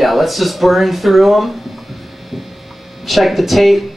yeah, let's just burn through them. Check the tape,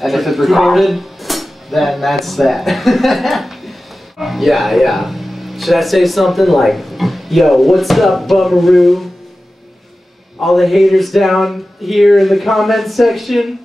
and if it's recorded, then that's that. yeah, yeah. Should I say something like, "Yo, what's up, Bummeroo? All the haters down here in the comment section."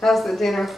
How's the dinner?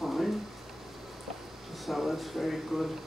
Fine. The salad's very good.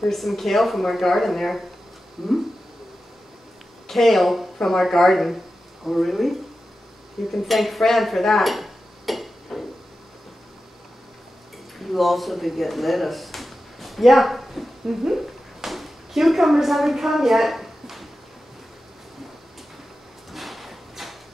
There's some kale from our garden there. Hmm? Kale from our garden. Oh, really? You can thank Fran for that. You also could get lettuce. Yeah. Mm-hmm. Cucumbers haven't come yet.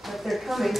But they're coming.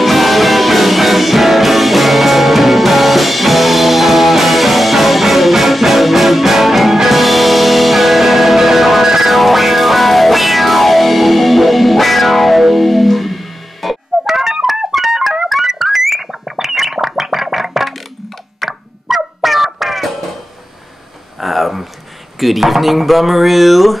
Good evening, Bummeroo.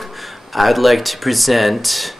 I'd like to present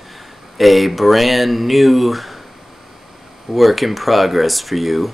a brand new work in progress for you.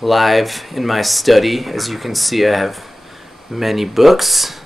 Live in my study, as you can see, I have many books.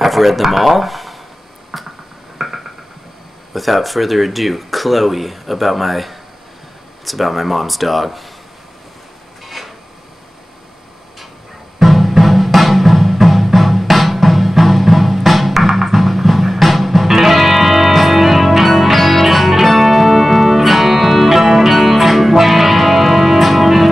I've read them all. Without further ado, Chloe, about my. It's about my mom's dog.